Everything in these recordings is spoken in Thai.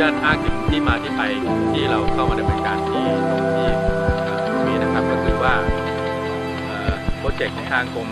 อ้างถึงที่มาที่ไปที่เราเข้ามาดำเนินการที่ตรงที่ตรงนี้นะครับก็คือว่าโปรเจกต์ของทางกรม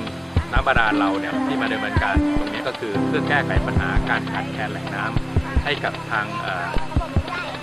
น้ำบาดาลเราเนี่ยที่มาดำเนินการตรงนี้ก็คือเพื่อแก้ไขปัญหาการขาดแคลนแหล่งน้ำให้กับทาง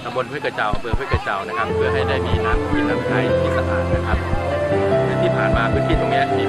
ตำบลห้วยกระเจ้าอำเภอห้วยกระเจ้านะครับ เพื่อให้ได้มีน้ำกินน้ำใช้ที่สะอาดนะครับที่ผ่านมาพื้นที่ตรงนี้มี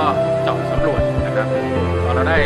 ก็เจาะสำรวจนะครับพอเราได้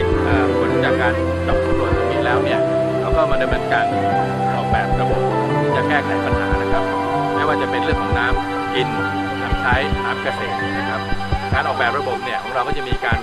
ผลจากการเจาะสำรวจตรงนี้แล้วเนี่ยเราก็มาดำเนินการออกแบบระบบที่จะแก้ไขปัญหานะครับ ไม่ว่าจะเป็นเรื่องของน้ำกินน้ำใช้น้ำเกษตรนะครับ การออกแบบระบบเนี่ยของเราก็จะมีการ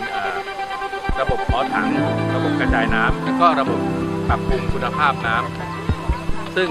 ระบบขอถัง ระบบกระจายน้ำแล้วก็ระบบปรับปรุงคุณภาพน้ำซึ่ง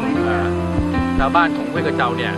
ชาวบ้านของห้วยกระเจ้าเนี่ย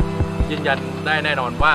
ยืนยันได้แน่นอนว่า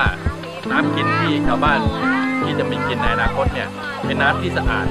น้ำกินที่ชาวบ้าน ที่จะมีกินในอนาคตเนี่ยเป็นน้ำที่สะอาด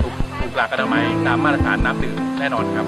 ถูกถูกหลักอนามัยตามมาตรฐานน้ำดื่มแน่นอนครับ